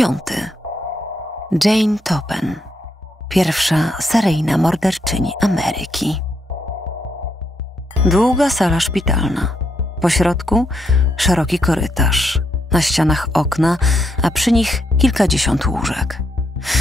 Piąty. Jane Topen, pierwsza seryjna morderczyni Ameryki. Długa sala szpitalna. Po środku szeroki korytarz. Na ścianach okna, a przy nich kilkadziesiąt łóżek.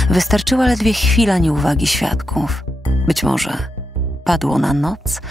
Wystarczyła ledwie chwila nieuwagi świadków. Być może padło na noc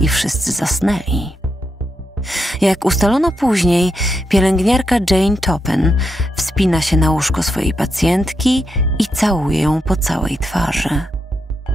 i wszyscy zasnęli. Jak ustalono później, pielęgniarka Jane Topen wspina się na łóżko swojej pacjentki i całuje ją po całej twarzy.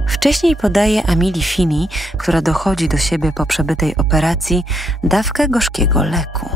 Wcześniej podaje Amili Fini, która dochodzi do siebie po przebytej operacji, dawkę gorzkiego leku.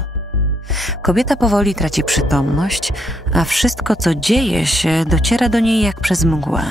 Kobieta powoli traci przytomność, a wszystko, co dzieje się, dociera do niej jak przez mgłę.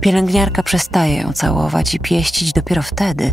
Pielęgniarka przestaje ją całować i pieścić dopiero wtedy,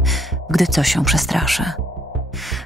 gdy coś się przestraszy.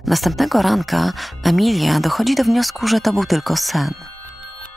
Następnego ranka Emilia dochodzi do wniosku, że to był tylko sen.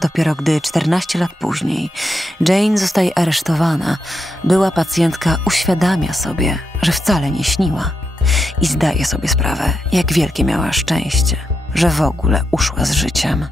Dopiero gdy 14 lat później Jane zostaje aresztowana, była pacjentka uświadamia sobie, że wcale nie śniła i zdaje sobie sprawę, jak wielkie miała szczęście, że w ogóle uszła z życiem.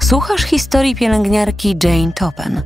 Słuchasz historii pielęgniarki Jane Topen.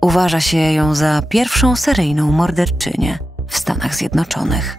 Uważa się ją za pierwszą seryjną morderczynię w Stanach Zjednoczonych.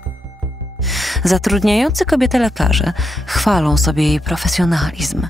Zatrudniający kobietę lekarze chwalą sobie jej profesjonalizm.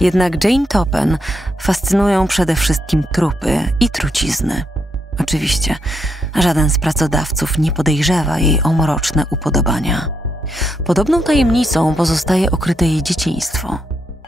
Jednak Jane Topen fascynują przede wszystkim trupy i trucizny. Oczywiście, żaden z pracodawców nie podejrzewa jej o mroczne upodobania. Podobną tajemnicą pozostaje okryte jej dzieciństwo.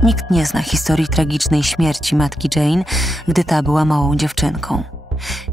Nikt nie zna historii tragicznej śmierci matki Jane, gdy ta była małą dziewczynką.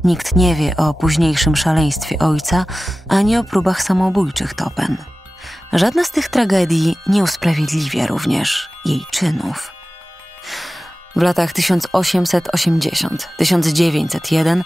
Nikt nie wie o późniejszym szaleństwie ojca, ani o próbach samobójczych Topen. Żadna z tych tragedii nie usprawiedliwia również jej czynów. W latach 1880-1901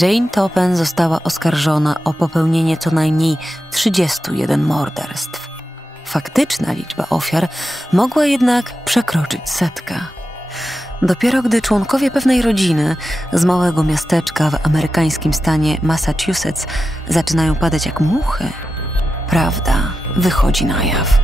Jane Topen została oskarżona o popełnienie co najmniej 31 morderstw. Faktyczna liczba ofiar mogła jednak przekroczyć setkę. Dopiero gdy członkowie pewnej rodziny z małego miasteczka w amerykańskim stanie Massachusetts zaczynają padać jak muchy, prawda wychodzi na jaw.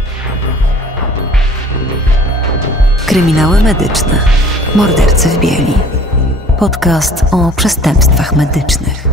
Kryminały medyczne. Mordercy w bieli. Podcast o przestępstwach medycznych.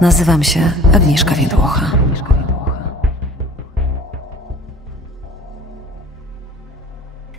Nazywam się Agnieszka Wiedłocha.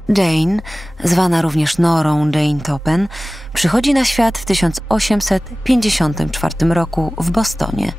Jane, zwana również Norą Jane Topen, przychodzi na świat w 1854 roku w Bostonie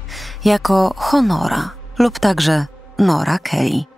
jako Honora lub także Nora Kelly.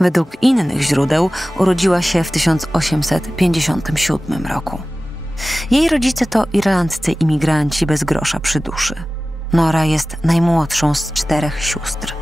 Według innych źródeł urodziła się w 1857 roku. Jej rodzice to irlandzcy imigranci bez grosza przy duszy. Nora jest najmłodszą z czterech sióstr.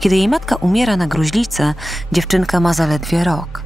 Kiedy jej matka umiera na gruźlicę, dziewczynka ma zaledwie rok.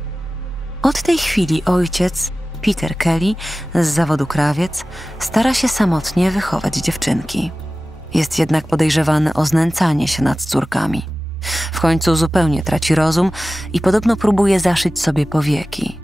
Od tej chwili ojciec, Peter Kelly, z zawodu krawiec, stara się samotnie wychować dziewczynki. Jest jednak podejrzewany o znęcanie się nad córkami. W końcu zupełnie traci rozum i podobno próbuje zaszyć sobie powieki.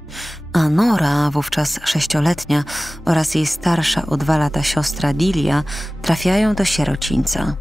A Nora, wówczas sześcioletnia, oraz jej starsza o dwa lata siostra Dilia trafiają do sierocińca.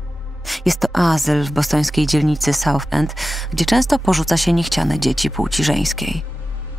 Jest to azyl w bostońskiej dzielnicy South End, gdzie często porzuca się niechciane dzieci płci żeńskiej.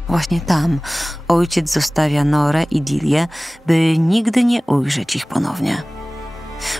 Właśnie tam ojciec zostawia Norę i Dilię, by nigdy nie ujrzeć ich ponownie.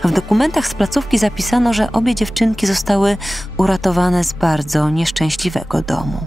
W dokumentach z placówki zapisano, że obie dziewczynki zostały uratowane z bardzo nieszczęśliwego domu.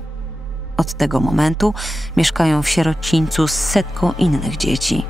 Od tego momentu mieszkają w sierocińcu z setką innych dzieci.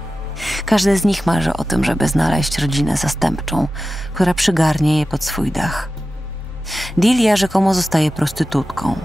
Każde z nich marzy o tym, żeby znaleźć rodzinę zastępczą, która przygarnie je pod swój dach. Dilia rzekomo zostaje prostytutką.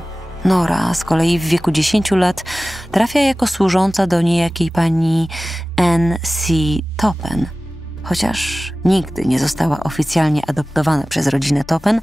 Nora z kolei w wieku 10 lat trafia jako służąca do niejakiej pani N.C. Topen – chociaż nigdy nie została oficjalnie adoptowana przez rodzinę Topen,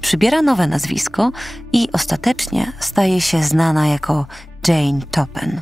przybiera nowe nazwisko i ostatecznie staje się znana jako Jane Topen.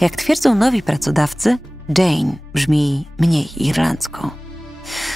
Jak twierdzą nowi pracodawcy, Jane brzmi mniej irlandzko.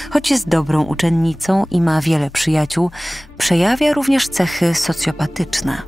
Choć jest dobrą uczennicą i ma wiele przyjaciół, przejawia również cechy socjopatyczne.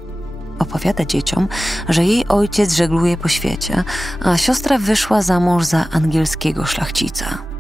Opowiada dzieciom, że jej ojciec żegluje po świecie, a siostra wyszła za mąż za angielskiego szlachcica.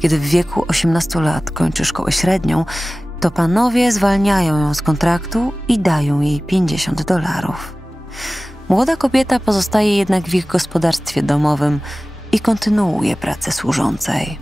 Kiedy w wieku 18 lat kończy szkołę średnią, to panowie zwalniają ją z kontraktu i dają jej 50 dolarów. Młoda kobieta pozostaje jednak w ich gospodarstwie domowym i kontynuuje pracę służącej.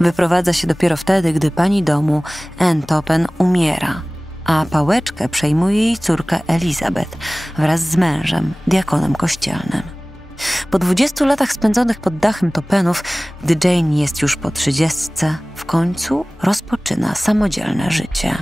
Wyprowadza się dopiero wtedy, gdy pani domu, Ann Topen, umiera, a pałeczkę przejmuje jej córka Elizabeth wraz z mężem, diakonem kościelnym. Po 20 latach spędzonych pod dachem Topenów, gdy Jane jest już po trzydziestce, w końcu rozpoczyna samodzielne życie.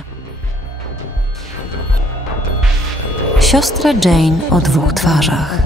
Siostra Jane o dwóch twarzach.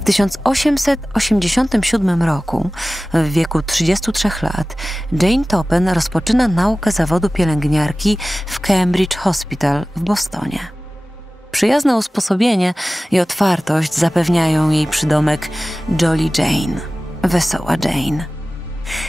W 1887 roku, w wieku 33 lat, Jane Topen rozpoczyna naukę zawodu pielęgniarki w Cambridge Hospital w Bostonie. Przyjazne usposobienie i otwartość zapewniają jej przydomek Jolly Jane, wesoła Jane.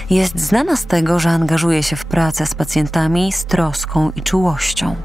Jest znana z tego, że angażuje się w pracę z pacjentami z troską i czułością.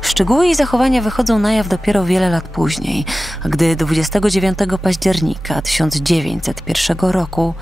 Szczegóły jej zachowania wychodzą na jaw dopiero wiele lat później, gdy 29 października 1901 roku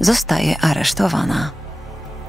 zostaje aresztowana.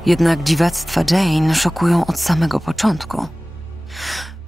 Jednak dziwactwa Jane szokują od samego początku.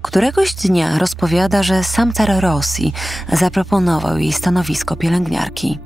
Któregoś dnia rozpowiada, że sam car Rossi zaproponował jej stanowisko pielęgniarki.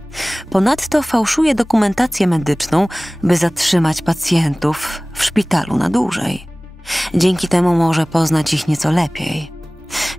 Ponadto fałszuje dokumentację medyczną, by zatrzymać pacjentów w szpitalu na dłużej. Dzięki temu może poznać ich nieco lepiej.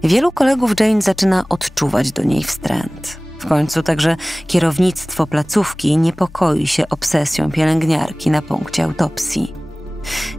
Wielu kolegów Jane zaczyna odczuwać do niej wstręt. W końcu także kierownictwo placówki niepokoi się obsesją pielęgniarki na punkcie autopsji.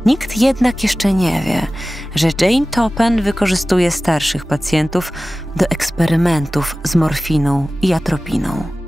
Nikt jednak jeszcze nie wie, że Jane Topen wykorzystuje starszych pacjentów do eksperymentów z morfiną i atropiną.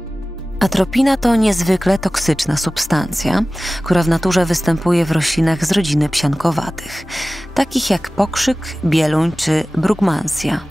Atropina to niezwykle toksyczna substancja, która w naturze występuje w roślinach z rodziny psiankowatych, takich jak pokrzyk, bieluń czy brugmansja.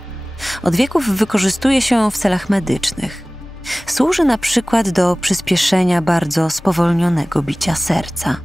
Od wieków wykorzystuje się ją w celach medycznych. Służy na przykład do przyspieszenia bardzo spowolnionego bicia serca.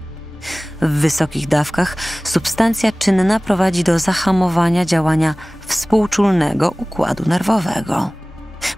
W wysokich dawkach substancja czynna prowadzi do zahamowania działania współczulnego układu nerwowego.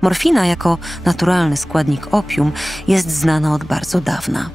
Morfina jako naturalny składnik opium jest znana od bardzo dawna.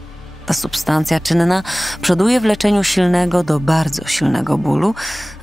Ta substancja czynna przoduje w leczeniu silnego do bardzo silnego bólu,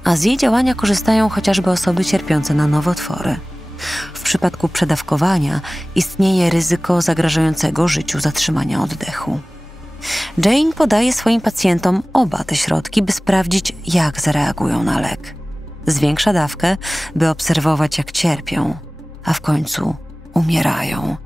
a z jej działania korzystają chociażby osoby cierpiące na nowotwory. W przypadku przedawkowania istnieje ryzyko zagrażającego życiu zatrzymania oddechu. Jane podaje swoim pacjentom oba te środki, by sprawdzić, jak zareagują na lek. Zwiększa dawkę, by obserwować, jak cierpią a w końcu umierają.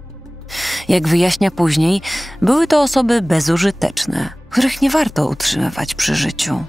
Jak wyjaśnia później, były to osoby bezużyteczne, których nie warto utrzymywać przy życiu.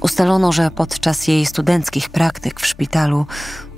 Ustalono, że podczas jej studenckich praktyk w szpitalu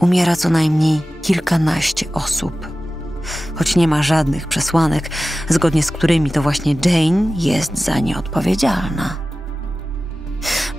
umiera co najmniej kilkanaście osób. Choć nie ma żadnych przesłanek, zgodnie z którymi to właśnie Jane jest za nie odpowiedzialna.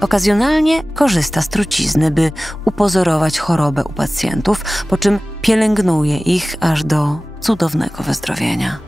Okazjonalnie korzysta z trucizny, by upozorować chorobę u pacjentów, po czym pielęgnuje ich aż do cudownego wyzdrowienia.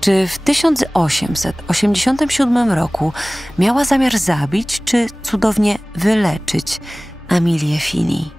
Czy w 1887 roku miała zamiar zabić, czy cudownie wyleczyć Amilię Fini?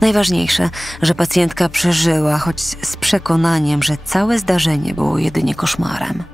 Najważniejsze, że pacjentka przeżyła, choć z przekonaniem, że całe zdarzenie było jedynie koszmarem.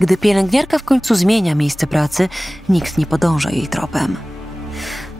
Gdy pielęgniarka w końcu zmienia miejsce pracy, nikt nie podąża jej tropem.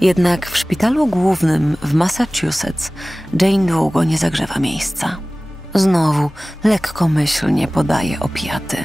Jednak w szpitalu głównym w Massachusetts Jane długo nie zagrzewa miejsca. Znowu lekkomyślnie podaje opiaty.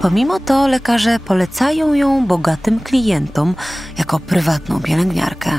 Pomimo to lekarze polecają ją bogatym klientom jako prywatną pielęgniarkę.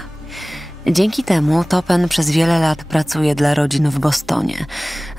Dzięki temu Topen przez wiele lat pracuje dla rodzin w Bostonie,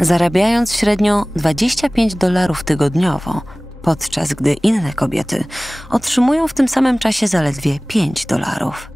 zarabiając średnio 25 dolarów tygodniowo, podczas gdy inne kobiety otrzymują w tym samym czasie zaledwie 5 dolarów.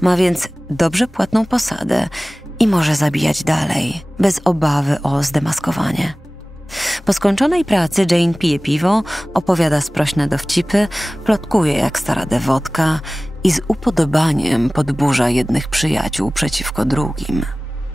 Ma więc dobrze płatną posadę i może zabijać dalej, bez obawy o zdemaskowanie. Po skończonej pracy Jane pije piwo, opowiada sprośne dowcipy, plotkuje jak stara dewotka i z upodobaniem podburza jednych przyjaciół przeciwko drugim.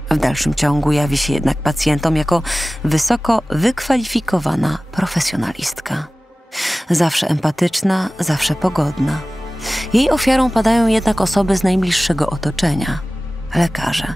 W dalszym ciągu jawi się jednak pacjentom jako wysoko wykwalifikowana profesjonalistka. Zawsze empatyczna, zawsze pogodna. Jej ofiarą padają jednak osoby z najbliższego otoczenia lekarze,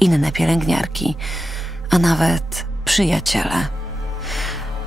inne pielęgniarki, a nawet przyjaciele.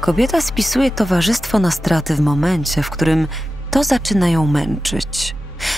Kobieta spisuje towarzystwo na straty w momencie, w którym to zaczyna ją męczyć,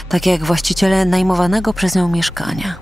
tak jak właściciele najmowanego przez nią mieszkania.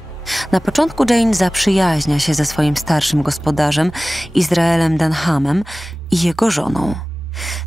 Na początku Jane zaprzyjaźnia się ze swoim starszym gospodarzem, Izraelem Dunhamem i jego żoną.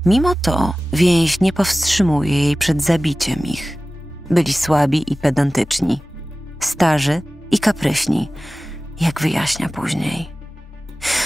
Mimo to więź nie powstrzymuje jej przed zabiciem ich. Byli słabi i pedantyczni, starzy i kapryśni, jak wyjaśnia później.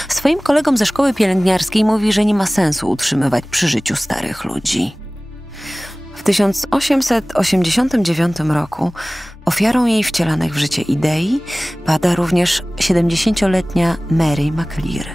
Swoim kolegom ze szkoły pielęgniarskiej mówi, że nie ma sensu utrzymywać przy życiu starych ludzi. W 1889 roku ofiarą jej wcielanych w życie idei pada również 70-letnia Mary McLear.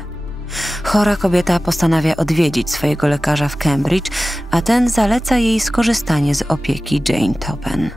Chora kobieta postanawia odwiedzić swojego lekarza w Cambridge, a ten zaleca jej skorzystanie z opieki Jane Toppen.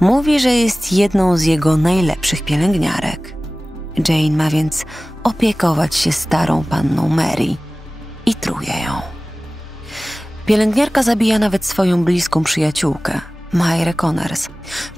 Mówi, że jest jedną z jego najlepszych pielęgniarek. Jane ma więc opiekować się starą panną Mary i truje ją. Pielęgniarka zabija nawet swoją bliską przyjaciółkę, Majrę Connors,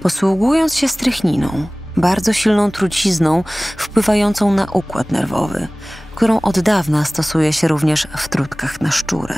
posługując się strychniną, bardzo silną trucizną wpływającą na układ nerwowy, którą od dawna stosuje się również w trutkach na szczury.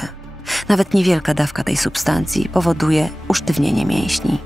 Nawet niewielka dawka tej substancji powoduje usztywnienie mięśni.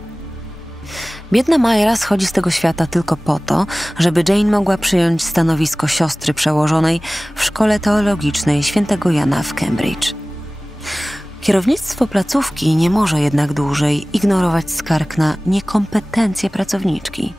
Biedna Majra schodzi z tego świata tylko po to, żeby Jane mogła przyjąć stanowisko siostry przełożonej w szkole teologicznej świętego Jana w Cambridge. Kierownictwo placówki nie może jednak dłużej ignorować skarg na niekompetencje pracowniczki.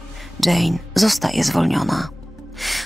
Jane zostaje zwolniona.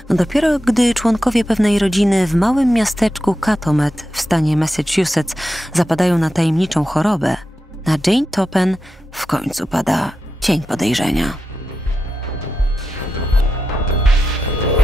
Dopiero gdy członkowie pewnej rodziny w małym miasteczku Catomet w stanie Massachusetts zapadają na tajemniczą chorobę, na Jane Toppen w końcu pada cień podejrzenia.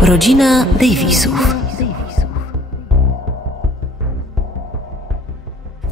Rodzina Davisów.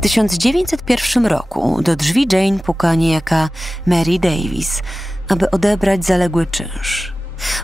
1901 roku do drzwi Jane puka niejaka Mary Davis, aby odebrać zaległy czynsz.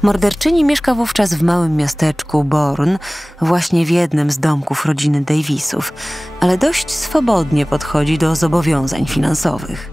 Morderczyni mieszka wówczas w małym miasteczku Bourne, właśnie w jednym z domków rodziny Davisów, ale dość swobodnie podchodzi do zobowiązań finansowych.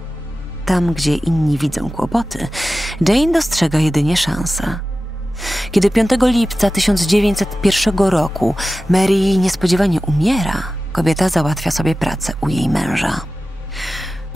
Tam, gdzie inni widzą kłopoty, Jane dostrzega jedynie szansę. Kiedy 5 lipca 1901 roku Mary niespodziewanie umiera, kobieta załatwia sobie pracę u jej męża.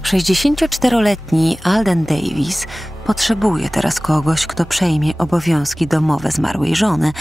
64-letni Alden Davis potrzebuje teraz kogoś, kto przejmie obowiązki domowe zmarłej żony,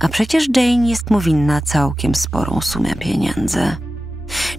a przecież Jane jest mu winna całkiem sporą sumę pieniędzy.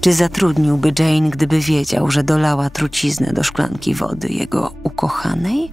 Czy zatrudniłby Jane, gdyby wiedział, że dolała truciznę do szklanki wody jego ukochanej?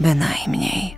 Bynajmniej.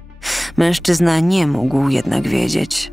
Mężczyzna nie mógł jednak wiedzieć.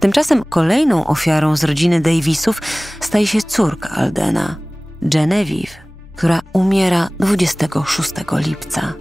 Tymczasem kolejną ofiarą z rodziny Davisów staje się córka Aldena, Genevieve, która umiera 26 lipca.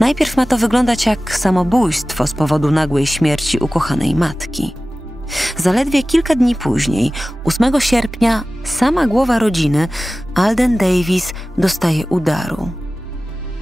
Najpierw ma to wyglądać jak samobójstwo z powodu nagłej śmierci ukochanej matki. Zaledwie kilka dni później, 8 sierpnia, sama głowa rodziny, Alden Davis, dostaje udaru.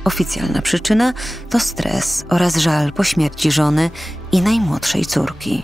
Oficjalna przyczyna to stres oraz żal po śmierci żony i najmłodszej córki.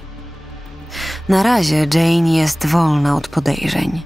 Na razie Jane jest wolna od podejrzeń.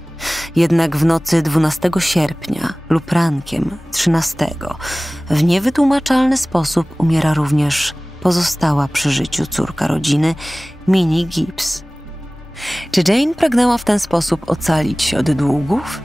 Jednak w nocy 12 sierpnia lub rankiem 13 w niewytłumaczalny sposób umiera również pozostała przy życiu córka rodziny, Minnie Gibbs. Czy Jane pragnęła w ten sposób ocalić się od długów?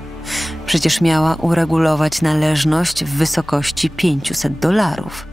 Przecież miała uregulować należność w wysokości 500 dolarów.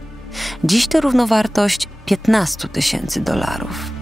Dziś to równowartość 15 tysięcy dolarów.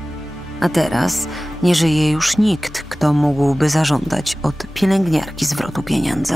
A teraz nie żyje już nikt, kto mógłby zażądać od pielęgniarki zwrotu pieniędzy.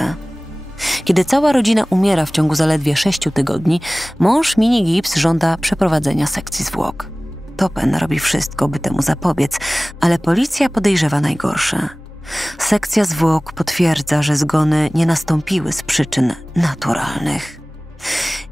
Kiedy cała rodzina umiera w ciągu zaledwie sześciu tygodni, mąż Mini Gibbs żąda przeprowadzenia sekcji zwłok. Topen robi wszystko, by temu zapobiec, ale policja podejrzewa najgorsze. Sekcja zwłok potwierdza, że zgony nie nastąpiły z przyczyn naturalnych.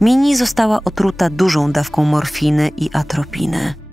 Mini została otruta dużą dawką morfiny i atropiny.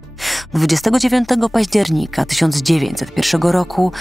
29 października 1901 roku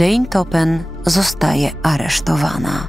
Jane Topen zostaje aresztowana.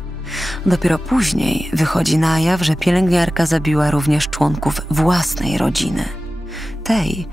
Dopiero później wychodzi na jaw, że pielęgniarka zabiła również członków własnej rodziny. Tej,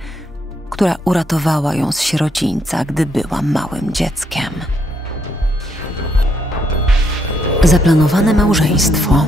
która uratowała ją z sierocińca, gdy była małym dzieckiem. Zaplanowane małżeństwo.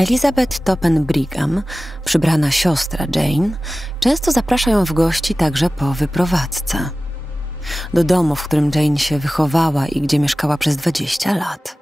Elizabeth Toppen Brigham, przybrana siostra Jane, często zaprasza ją w gości także po wyprowadzce. Do domu, w którym Jane się wychowała i gdzie mieszkała przez 20 lat.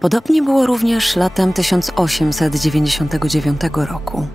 Podobnie było również latem 1899 roku.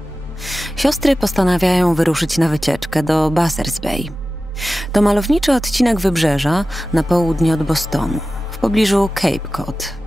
Siostry postanawiają wyruszyć na wycieczkę do Buzzards Bay. To malowniczy odcinek wybrzeża na południe od Bostonu, w pobliżu Cape Cod.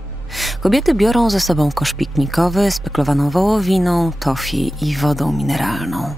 Kobiety biorą ze sobą kosz piknikowy, speklowaną wołowiną, tofi i wodą mineralną.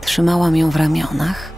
Trzymałam ją w ramionach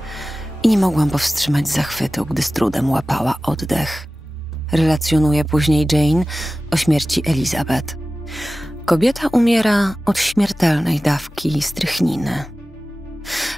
i nie mogłam powstrzymać zachwytu, gdy z trudem łapała oddech. Relacjonuje później Jane o śmierci Elizabeth. Kobieta umiera od śmiertelnej dawki strychniny.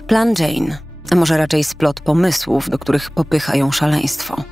Plan Jane, a może raczej splot pomysłów, do których popycha ją szaleństwo,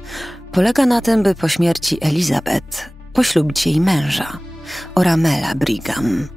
polega na tym, by po śmierci Elizabeth poślubić jej męża, Oramela Brigham.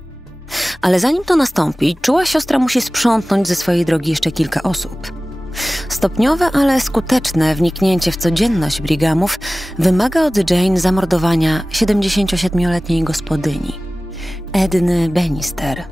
Ale zanim to nastąpi, czuła siostra musi sprzątnąć ze swojej drogi jeszcze kilka osób. Stopniowe, ale skuteczne wniknięcie w codzienność Brighamów wymaga od Jane zamordowania 77-letniej gospodyni, Edny Bannister.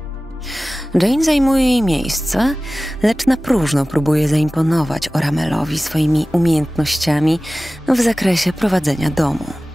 Jane zajmuje jej miejsce, lecz na próżno próbuje zaimponować Oramelowi swoimi umiejętnościami w zakresie prowadzenia domu.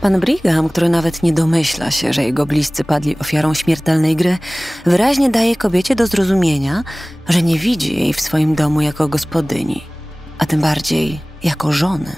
Pan Brigham, który nawet nie domyśla się, że jego bliscy padli ofiarą śmiertelnej gry, wyraźnie daje kobiecie do zrozumienia, że nie widzi jej w swoim domu jako gospodyni, a tym bardziej jako żony.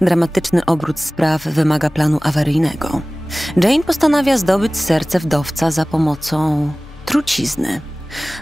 Dramatyczny obrót spraw wymaga planu awaryjnego. Jane postanawia zdobyć serce wdowca za pomocą trucizny,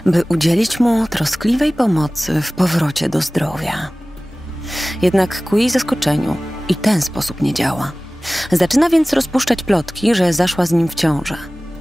by udzielić mu troskliwej pomocy w powrocie do zdrowia. Jednak ku jej zaskoczeniu i ten sposób nie działa. Zaczyna więc rozpuszczać plotki, że zaszła z nim w ciążę.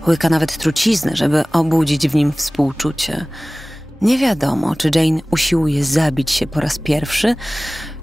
Łyka nawet trucizny, żeby obudzić w nim współczucie. Nie wiadomo, czy Jane usiłuje zabić się po raz pierwszy,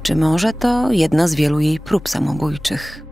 czy może to jedna z wielu jej prób samobójczych.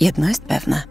Jedno jest pewne.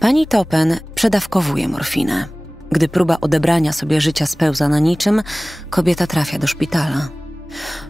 Pani Topen przedawkowuje morfinę. Gdy próba odebrania sobie życia spełza na niczym, kobieta trafia do szpitala.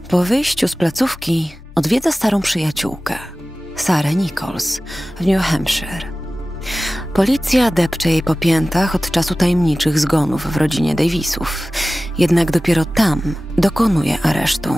Po wyjściu z placówki odwiedza starą przyjaciółkę, Sarę Nichols w New Hampshire. Policja depcze jej po piętach od czasu tajemniczych zgonów w rodzinie Davisów, jednak dopiero tam dokonuje aresztu.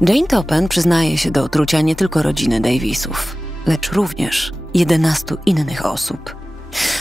Jane Topen przyznaje się do otrucia nie tylko rodziny Davisów, lecz również 11 innych osób.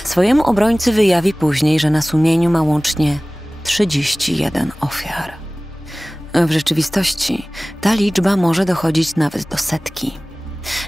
Swojemu obrońcy wyjawi później, że na sumieniu ma łącznie 31 ofiar. W rzeczywistości ta liczba może dochodzić nawet do setki.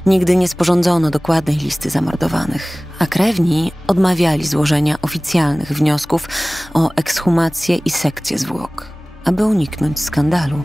Nigdy nie sporządzono dokładnej listy zamordowanych, a krewni odmawiali złożenia oficjalnych wniosków o ekshumację i sekcję zwłok, aby uniknąć skandalu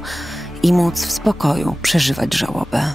i móc w spokoju przeżywać żałobę.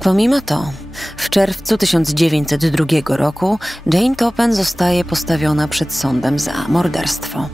Pomimo to, w czerwcu 1902 roku Jane Topen zostaje postawiona przed sądem za morderstwo.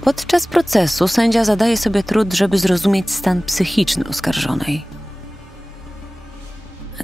Podczas procesu sędzia zadaje sobie trud, żeby zrozumieć stan psychiczny oskarżonej.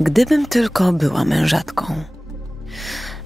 Gdybym tylko była mężatką.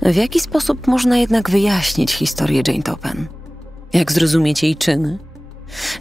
W jaki sposób można jednak wyjaśnić historię Jane Topen? Jak zrozumieć jej czyny?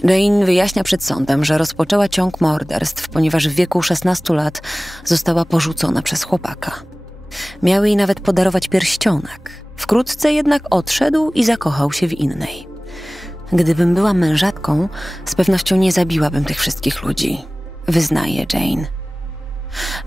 Jane wyjaśnia przed sądem, że rozpoczęła ciąg morderstw, ponieważ w wieku 16 lat została porzucona przez chłopaka. Miały jej nawet podarować pierścionek. Wkrótce jednak odszedł i zakochał się w innej. Gdybym była mężatką, z pewnością nie zabiłabym tych wszystkich ludzi, wyznaje Jane.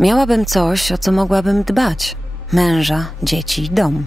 Miałabym coś, o co mogłabym dbać: męża, dzieci, dom.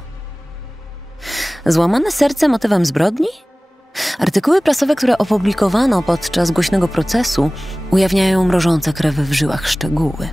Złamane serce motywem zbrodni? Artykuły prasowe, które opublikowano podczas głośnego procesu, ujawniają mrożące krew w żyłach szczegóły.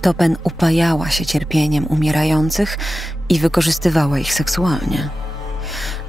Topen upajała się cierpieniem umierających i wykorzystywała ich seksualnie.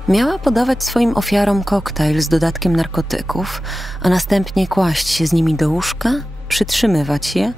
Miała podawać swoim ofiarom koktajl z dodatkiem narkotyków, a następnie kłaść się z nimi do łóżka, przytrzymywać je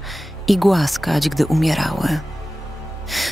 i głaskać, gdy umierały.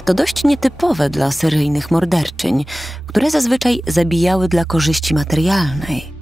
To dość nietypowe dla seryjnych morderczyń, które zazwyczaj zabijały dla korzyści materialnej,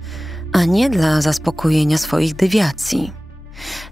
a nie dla zaspokojenia swoich dewiacji.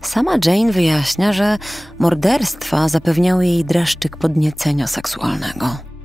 Sama Jane wyjaśnia, że morderstwa zapewniały jej dreszczyk podniecenia seksualnego.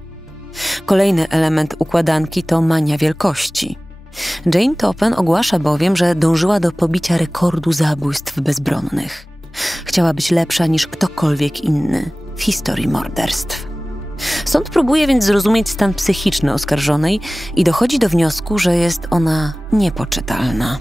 Kolejny element układanki to mania wielkości. Jane Topen ogłasza bowiem, że dążyła do pobicia rekordu zabójstw bezbronnych. Chciała być lepsza niż ktokolwiek inny w historii morderstw. Sąd próbuje więc zrozumieć stan psychiczny oskarżonej i dochodzi do wniosku, że jest ona niepoczytalna.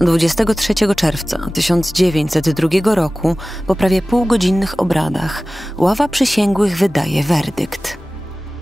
23 czerwca 1902 roku, po prawie półgodzinnych obradach, ława przysięgłych wydaje werdykt.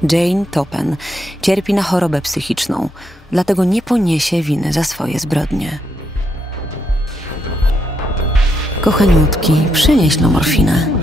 Jane Topen cierpi na chorobę psychiczną, dlatego nie poniesie winy za swoje zbrodnie. Kochaniutki, przynieś no morfinę.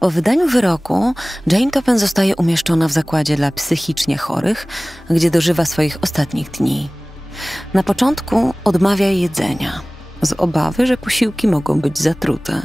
Po wydaniu wyroku Jane Topen zostaje umieszczona w zakładzie dla psychicznie chorych, gdzie dożywa swoich ostatnich dni. Na początku odmawia jedzenia, z obawy, że posiłki mogą być zatrute.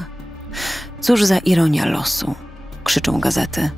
Cóż za ironia losu, krzyczą gazety.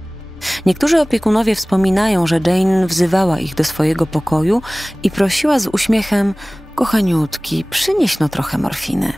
Niektórzy opiekunowie wspominają, że Jane wzywała ich do swojego pokoju i prosiła z uśmiechem: Kochaniutki, przynieś no trochę morfiny.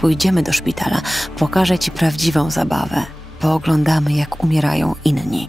Pójdziemy do szpitala, pokażę ci prawdziwą zabawę. Pooglądamy, jak umierają inni.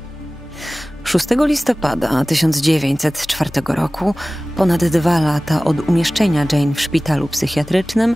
6 listopada 1904 roku, ponad dwa lata od umieszczenia Jane w szpitalu psychiatrycznym,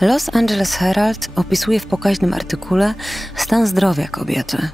Los Angeles Herald opisuje w pokaźnym artykule stan zdrowia kobiety.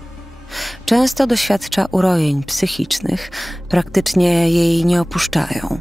Często doświadcza urojeń psychicznych, praktycznie jej nie opuszczają.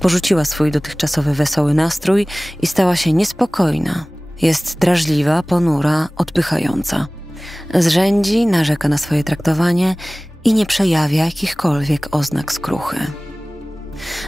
Porzuciła swój dotychczasowy wesoły nastrój i stała się niespokojna. Jest drażliwa, ponura, odpychająca. Zrzędzi, narzeka na swoje traktowanie i nie przejawia jakichkolwiek oznak skruchy.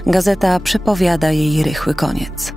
Gazeta przepowiada jej rychły koniec.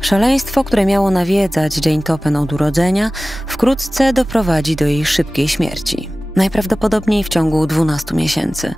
Szaleństwo, które miało nawiedzać Jane Topen od urodzenia, wkrótce doprowadzi do jej szybkiej śmierci. Najprawdopodobniej w ciągu 12 miesięcy.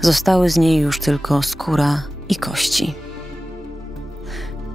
Zostały z niej już tylko skóra i kości.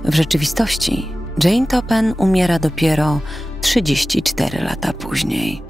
W rzeczywistości Jane Topen umiera dopiero 34 lata później,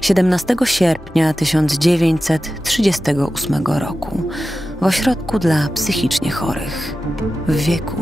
17 sierpnia 1938 roku, w ośrodku dla psychicznie chorych, w wieku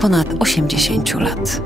ponad 80 lat.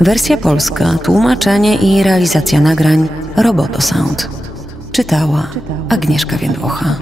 Wersja polska, tłumaczenie i realizacja nagrań Roboto Sound. Czytała Agnieszka Więdłocha.